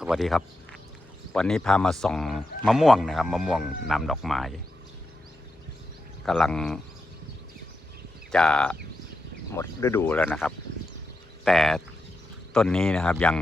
สวัสดีครับ วันนี้พามาส่องมะม่วงนะครับมะม่วงน้ำดอกไม้กำลังจะหมดฤดูแล้วนะครับ แต่ต้นนี้นะครับยัง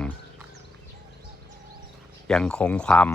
ยังคงความ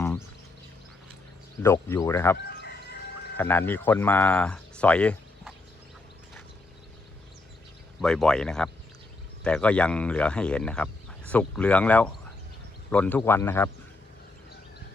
ดกอยู่นะครับ ขนาดมีคนมาสอย บ่อยๆนะครับ แต่ก็ยังเหลือให้เห็นนะครับ สุกเหลืองแล้ว หล่นทุกวันนะครับ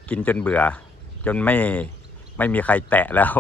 กินจนเบื่อ จนไม่ไม่มีใครแตะแล้ว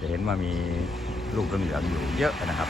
จะเห็นว่ามีลูกเหลืองๆอยู่เยอะนะครับ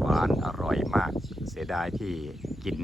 หวานอร่อยมาก เสียดายที่กิน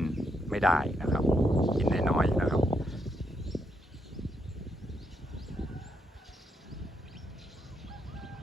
ไม่ได้นะครับ กินน้อยๆนะครับ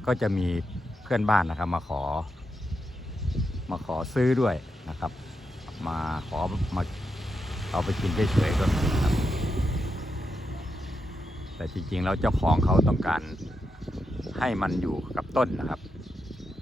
ก็จะมีเพื่อนบ้านนะครับ มาขอ มาขอซื้อด้วยนะครับ มาขอมาเอาไปกินเฉยๆก็มีครับ แต่จริงๆแล้วเจ้าของเขาต้องการให้มันอยู่กับต้นนะครับ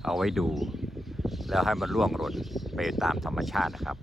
เอาไว้ดู แล้วให้มันร่วงหล่นไปตามธรรมชาตินะครับ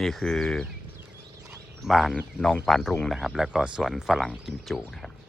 นี่คือบ้านน้องปานรุ่งนะครับ แล้วก็สวนฝรั่งกิมจูนะครับ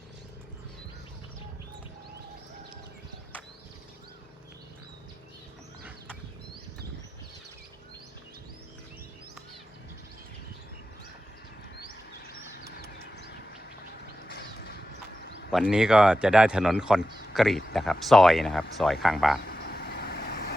วันนี้ก็จะได้ถนนคอนกรีตนะครับ ซอยนะครับ ซอยข้างบ้าน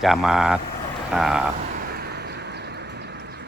จะมาา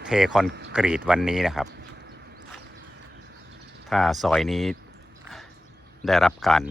เทคอนกรีตวันนี้นะครับ ถ้าซอยนี้ได้รับการ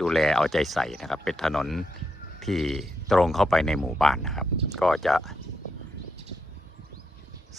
ดูแลเอาใจใส่นะครับ เป็นถนนที่ตรงเข้าไปในหมู่บ้านนะครับ ก็จะ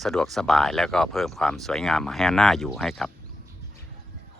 สะดวกสบายแล้วก็เพิ่มความสวยงามให้หน้าอยู่ให้กับ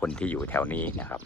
คนที่อยู่แถวนี้นะครับ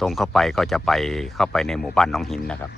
ตรงเข้าไปก็จะไปเข้าไปในหมู่บ้านน้องหินนะครับ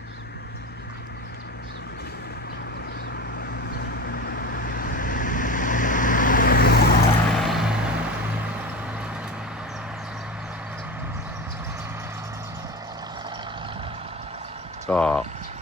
ก็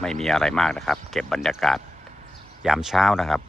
ไม่มีอะไรมากนะครับ เก็บบรรยากาศยามเช้านะครับ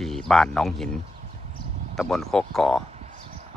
ที่บ้านหน้องหินตำบลโคกก่อ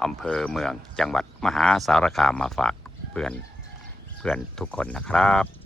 อำเภอเมืองจังหวัดมหาสารคามมาฝากเพื่อนเพื่อนทุกคนนะครับ